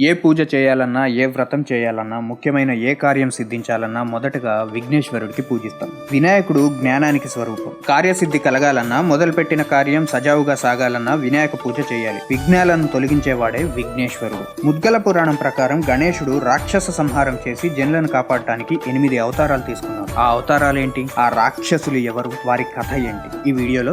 ఏ పూజ చేయాలన్నా ఏ వ్రతం చేయాలన్నా ముఖ్యమైన ఏ కార్యం సిద్ధించాలన్నా మొదటగా విఘ్నేశ్వరుడికి పూజిస్తాం. వినాయకుడు జ్ఞానానికి స్వరూపం. కార్యసిద్ధి కలగాలన్నా మొదలుపెట్టిన కార్యం సజావుగా సాగాలన్నా వినాయక పూజ చేయాలి. విఘ్నాలను తొలగించేవాడే విఘ్నేశ్వరుడు. ముద్గల పురాణం ప్రకారం గణేశుడు రాక్షస సంహారం చేసి జనులను కాపాడటానికి ఎనిమిది అవతారాలు తీసుకున్నాడు. ఆ అవతారాలేంటి? ఆ రాక్షసులు ఎవరు? వారి కథ ఏంటి? ఈ వీడియోలో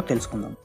తెలుసుకుందాం.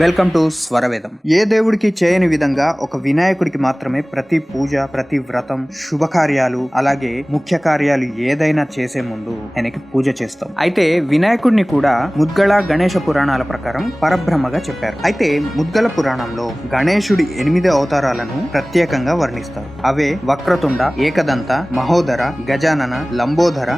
వెల్కమ్ టు స్వరవేదం ఏ దేవుడికి చేయని విధంగా ఒక వినాయకుడికి మాత్రమే ప్రతి పూజ ప్రతి వ్రతం శుభకార్యాలు అలాగే ముఖ్య కార్యాలు ఏదైనా చేసే ముందు ఆయనకి పూజ చేస్తాం. అయితే వినాయకుడిని కూడా ముద్గళ గణేష పురాణాల ప్రకారం పరబ్రహ్మగా చెప్పారు. అయితే ముద్గల పురాణంలో గణేశుడి ఎనిమిది అవతారాలను ప్రత్యేకంగా వర్ణిస్తారు. అవే వక్రతుండ ఏకదంత మహోదర గజానన లంబోదర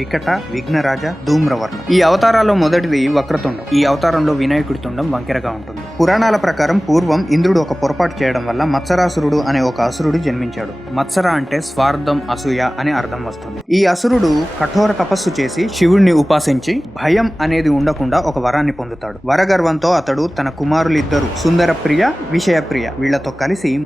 వికట విఘ్నరాజ ధూమ్రవర్ణ. ఈ అవతారాల్లో మొదటిది వక్రతుండం. ఈ అవతారంలో వినాయకుడి తుండం వంకెరగా ఉంటుంది. పురాణాల ప్రకారం పూర్వం ఇంద్రుడు ఒక పొరపాటు చేయడం వల్ల మత్సరాసురుడు అనే ఒక అసురుడు జన్మించాడు. మత్సర అంటే స్వార్థం అసూయ అని అర్థం వస్తుంది. ఈ అసురుడు కఠోర తపస్సు చేసి శివుణ్ణి ఉపాసించి భయం అనేది ఉండకుండా ఒక వరాన్ని పొందుతాడు. వరగర్వంతో అతడు తన కుమారులిద్దరు సుందర ప్రియ విషయప్రియ వీళ్ళతో కలిసి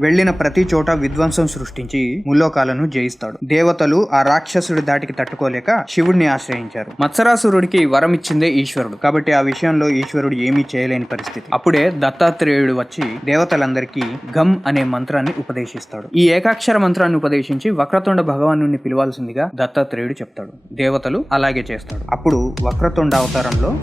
వెళ్ళిన ప్రతి చోట విధ్వంసం సృష్టించి ముల్లోకాలను జయిస్తాడు. దేవతలు ఆ రాక్షసుడి దాటికి తట్టుకోలేక శివుడిని ఆశ్రయించారు. మత్సరాసురుడికి వరం ఇచ్చిందే ఈశ్వరుడు. కాబట్టి ఆ విషయంలో ఈశ్వరుడు ఏమీ చేయలేని పరిస్థితి. అప్పుడే దత్తాత్రేయుడు వచ్చి దేవతలందరికీ గమ్ అనే మంత్రాన్ని ఉపదేశిస్తాడు. ఈ ఏకాక్షర మంత్రాన్ని ఉపదేశించి వక్రతుండ భగవాను పిలవాల్సిందిగా దత్తాత్రేయుడు చెప్తాడు. దేవతలు అలాగే చేస్తాడు. అప్పుడు వక్రతుండ అవతారంలో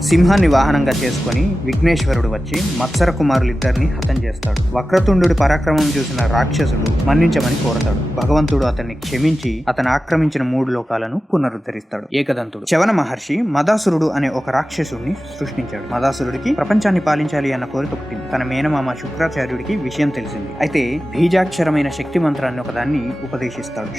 సింహాన్ని వాహనంగా చేసుకొని విఘ్నేశ్వరుడు వచ్చి మత్సర కుమారులిద్దరిని హతం చేస్తాడు. వక్రతుండు పరాక్రమం చూసిన రాక్షసుడు మన్నించమని కోరతాడు. భగవంతుడు అతన్ని క్షమించి అతను ఆక్రమించిన మూడు లోకాలను పునరుద్ధరిస్తాడు. ఏకదంతుడు చవన మహర్షి మదాసురుడు అనే ఒక రాక్షసుడిని సృష్టించాడు. మదాసురుడికి ప్రపంచాన్ని పాలించాలి అన్న కోరిక పుట్టింది తన మేనమామ శుక్రాచార్యుడికి విషయం తెలిసింది. అయితే బీజాక్షరమైన శక్తి మంత్రాన్ని ఒకదాన్ని ఉపదేశిస్తాడు.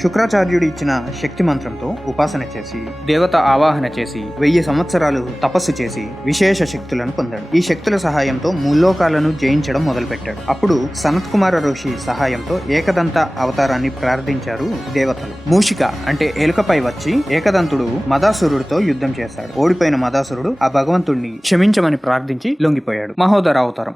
శుక్రాచార్యుడు ఇచ్చిన శక్తి మంత్రంతో ఉపాసన చేసి దేవత ఆవాహన చేసి వెయ్యి సంవత్సరాలు తపస్సు చేసి విశేష శక్తులను పొందాడు. ఈ శక్తుల సహాయంతో ముల్లోకాలను జయించడం మొదలుపెట్టాడు. అప్పుడు సనత్ కుమార ఋషి సహాయంతో ఏకదంత అవతారాన్ని ప్రార్థించారు దేవతలు. మూషిక అంటే ఎలుకపై వచ్చి ఏకదంతుడు మదాసురుడితో యుద్ధం చేశాడు. ఓడిపోయిన మదాసురుడు ఆ భగవంతుణ్ణి క్షమించమని ప్రార్థించి లొంగిపోయాడు. మహోదర అవతారం.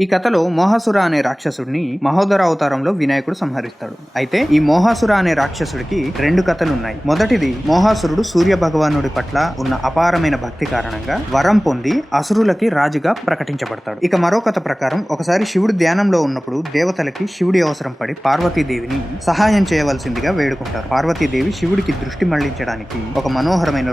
ఈ కథలో మోహాసుర అనే రాక్షసుడిని మహోదర అవతారంలో వినాయకుడు సంహరిస్తాడు. అయితే ఈ మోహాసుర అనే రాక్షసుడికి రెండు కథలు ఉన్నాయి మొదటిది మోహాసురుడు సూర్య భగవానుడి పట్ల ఉన్న అపారమైన భక్తి కారణంగా వరం పొంది అసురులకి రాజుగా ప్రకటించబడతాడు. ఇక మరో కథ ప్రకారం ఒకసారి శివుడు ధ్యానంలో ఉన్నప్పుడు దేవతలకి శివుడి అవసరం పడి పార్వతీదేవిని సహాయం చేయవలసిందిగా వేడుకుంటారు. పార్వతీదేవి శివుడికి దృష్టి మళ్ళించడానికి ఒక మనోహరమైన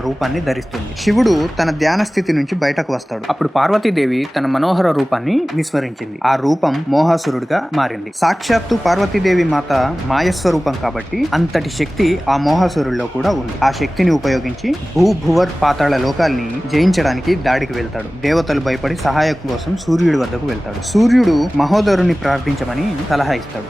రూపాన్ని ధరిస్తుంది. శివుడు తన ధ్యాన స్థితి నుంచి బయటకు వస్తాడు. అప్పుడు పార్వతీదేవి తన మనోహర రూపాన్ని ధరించింది ఆ రూపం మోహాసురుడిగా మారింది. సాక్షాత్తు పార్వతీదేవి మాత మాయస్వరూపం కాబట్టి అంతటి శక్తి ఆ మోహాసురుల్లో కూడా ఉంది. ఆ శక్తిని ఉపయోగించి భూ భువర్ పాతాళ లోకాల్ని జయించడానికి దాడికి వెళ్తాడు. దేవతలు భయపడి సహాయం కోసం సూర్యుడి వద్దకు వెళ్తాడు. సూర్యుడు మహోదరుని ప్రార్థించమని సలహా ఇస్తాడు.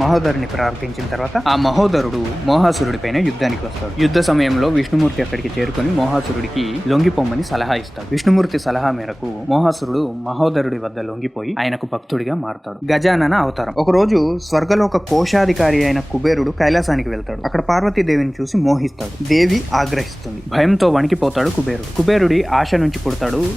మహోదరుని ప్రార్థించిన తర్వాత ఆ మహోదరుడు మోహాసురుడి పైన యుద్ధానికి వస్తాడు. యుద్ధ సమయంలో విష్ణుమూర్తి అక్కడికి చేరుకొని మోహాసురుడికి లొంగిపోమని సలహా ఇస్తాడు. విష్ణుమూర్తి సలహా మేరకు మోహాసురుడు మహోదరుడి వద్ద లొంగిపోయి ఆయనకు భక్తుడిగా మారతాడు. గజానన అవతారం. ఒక రోజు స్వర్గలోక కోశాధికారి అయిన కుబేరుడు కైలాసానికి వెళ్తాడు. అక్కడ పార్వతీదేవిని చూసి మోహిస్తాడు. దేవి ఆగ్రహిస్తుంది. భయంతో వణికిపోతాడు కుబేరుడు. కుబేరుడి ఆశ నుంచి పుడతాడు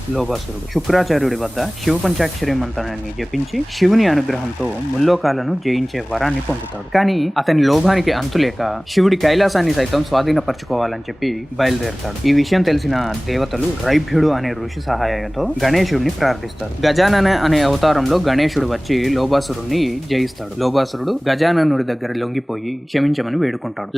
లోభాసురుడు. శుక్రాచార్యుడి వద్ద శివ పంచాక్షరి మంత్రాన్ని జపించి శివుని అనుగ్రహంతో ముల్లోకాలను జయించే వరాన్ని పొందుతాడు. కానీ అతని లోభానికి అంతులేక శివుడి కైలాసాన్ని సైతం స్వాధీనపరచుకోవాలని చెప్పి బయలుదేరుతాడు. ఈ విషయం తెలిసిన దేవతలు రైభ్యుడు అనే ఋషి సహాయంతో గణేశుడిని ప్రార్థిస్తారు. గజానన అనే అవతారంలో గణేశుడు వచ్చి లోబాసురుణ్ణి జయిస్తాడు. లోబాసురుడు గజాననుడి దగ్గర లొంగిపోయి క్షమించమని వేడుకుంటాడు.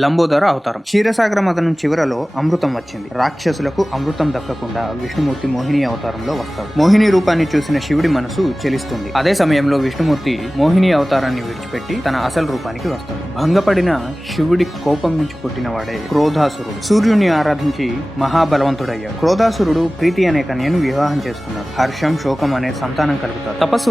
లంబోదర అవతారం. క్షీరసాగర మదనం చివరలో అమృతం వచ్చింది. రాక్షసులకు అమృతం దక్కకుండా విష్ణుమూర్తి మోహిని అవతారంలో వస్తాడు. మోహిని రూపాన్ని చూసిన శివుడి మనసు చెలిస్తుంది. అదే సమయంలో విష్ణుమూర్తి మోహిని అవతారాన్ని విడిచిపెట్టి తన అసలు రూపానికి వస్తాడు. భంగపడిన శివుడి కోపం నుంచి పుట్టిన వాడే క్రోధాసురుడు. సూర్యుని ఆరాధించి మహాబలవంతుడయ్యాడు. క్రోధాసురుడు ప్రీతి అనే కన్యను వివాహం చేసుకున్నాడు. హర్షం శోకం అనే సంతానం కలుగుతారు. తపస్సు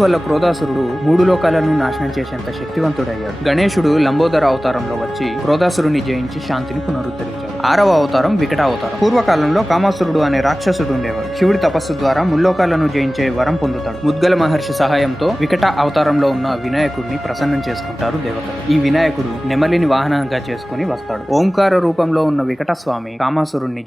వల్ల క్రోధ క్రోధాసురుడు మూడు లోకాలను నాశనం చేసేంత శక్తివంతుడయ్యాడు. గణేశుడు లంబోదర అవతారంలో వచ్చి క్రోధాసురుని జయించి శాంతిని పునరుద్ధరించాడు. ఆరవ అవతారం వికటావతారం. పూర్వకాలంలో కామాసురుడు అనే రాక్షసుడు ఉండేవాడు. శివుడి తపస్సు ద్వారా ముల్లోకాలను జయించే వరం పొందుతాడు. ముద్గల మహర్షి సహాయంతో వికట అవతారంలో ఉన్న వినాయకుడిని ప్రసన్నం చేసుకుంటారు దేవతలు. ఈ వినాయకుడు నెమలిని వాహనంగా చేసుకుని వస్తాడు. ఓంకార రూపంలో ఉన్న వికట స్వామి కామాసురుణ్ణి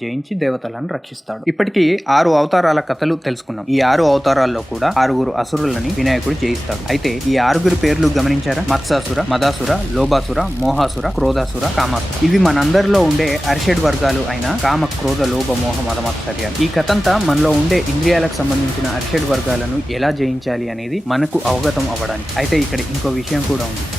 జయించి దేవతలను రక్షిస్తాడు. ఇప్పటికీ ఆరు అవతారాల కథలు తెలుసుకున్నాం. ఈ ఆరు అవతారాల్లో కూడా ఆరుగురు అసురులని వినాయకుడు జయిస్తాడు. అయితే ఈ ఆరుగురు పేర్లు గమనించారా? మత్సాసుర మదాసుర లోబాసుర మోహాసుర క్రోధాసుర కామాసుర. ఇవి మనందరిలో ఉండే అరిషడ్ వర్గాలు అయిన కామ క్రోధ లోభ మోహ మదమత్సర్యాలు ఈ కథంతా మనలో ఉండే ఇంద్రియాలకు సంబంధించిన అరిషడ్ వర్గాలను ఎలా జయించాలి అనేది మనకు అవగతం అవ్వడానికి. అయితే ఇక్కడ ఇంకో విషయం కూడా ఉంది.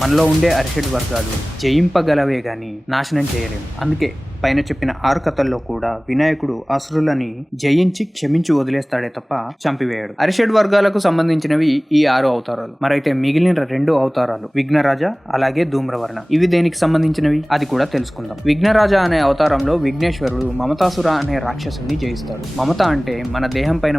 మనలో ఉండే అరిషడ్ వర్గాలు జయింపగలవే గాని నాశనం చేయలేము అందుకే పైన చెప్పిన ఆరు కథల్లో కూడా వినాయకుడు అసురులని జయించి క్షమించి వదిలేస్తాడే తప్ప చంపివేయడు. అరిషడ్ వర్గాలకు సంబంధించినవి ఈ ఆరు అవతారాలు. మరైతే మిగిలిన రెండు అవతారాలు విఘ్నరాజ అలాగే ధూమ్రవర్ణ. ఇవి దేనికి సంబంధించినవి? అది కూడా తెలుసుకుందాం. విఘ్నరాజ అనే అవతారంలో విఘ్నేశ్వరుడు మమతాసుర అనే రాక్షసుని జయిస్తాడు. మమత అంటే మన దేహం పైన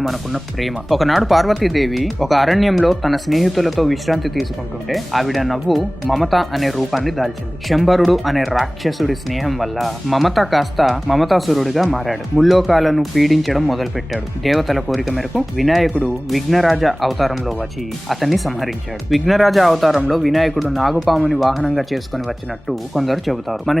మనకున్న ప్రేమ. ఒకనాడు పార్వతీదేవి ఒక అరణ్యంలో తన స్నేహితులతో విశ్రాంతి తీసుకుంటుంటే ఆవిడ నవ్వు మమత అనే రూపాన్ని దాల్చింది. శంభరుడు అనే రాక్షసుడి స్నేహం వల్ల మమత కాస్త మమతాసురుడిగా మారాడు. ముల్లోకాలను పీడించడం మొదలుపెట్టాడు. దేవతల కోరిక మేరకు వినాయకుడు విఘ్నరాజ అవతారంలో వచ్చి అతన్ని సంహరించాడు. విఘ్నరాజ అవతారంలో వినాయకుడు నాగుపాముని వాహనంగా చేసుకుని వచ్చినట్టు కొందరు చెబుతారు. మన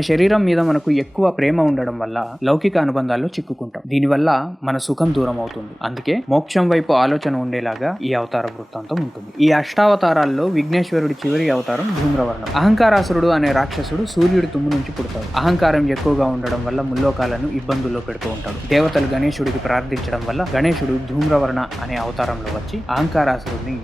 శరీరం మీద మనకు ఎక్కువ ప్రేమ ఉండడం వల్ల లౌకిక అనుబంధాల్లో చిక్కుకుంటాం. దీనివల్ల మన సుఖం దూరం అవుతుంది అందుకే మోక్షం వైపు ఆలోచన ఉండేలాగా ఈ అవతార వృత్తాంతం ఉంటుంది. ఈ అష్టావతారాల్లో విఘ్నేశ్వరుడి చివరి అవతారం ధూమ్రవర్ణం. అహంకారాసురుడు అనే రాక్షసుడు సూర్యుడి తుమ్ము నుంచి పుడతాడు. అహంకారం ఎక్కువగా ఉండడం వల్ల ముల్లోకాలను ఇబ్బందుల్లో పెడుతూ ఉంటాడు. దేవతలు గణేశుడికి ప్రార్థించడం వల్ల గణేశుడు ధూమ్రవర్ణ అనే అవతారంలో వచ్చి అహంకారాసురుడిని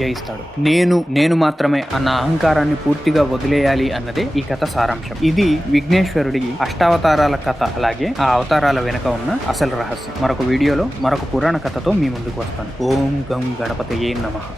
జయిస్తాడు. నేను నేను మాత్రమే అన్న అహంకారాన్ని పూర్తిగా వదిలేయాలి అన్నదే ఈ కథ సారాంశం. ఇది విఘ్నేశ్వరుడి అష్టావతారాల కథ అలాగే ఆ అవతారాల వెనుక ఉన్న అసలు రహస్యం. మరొక వీడియోలో మరొక పురాణ కథతో మీ ముందుకు వస్తాను. ఓం గం గణపతయే నమః.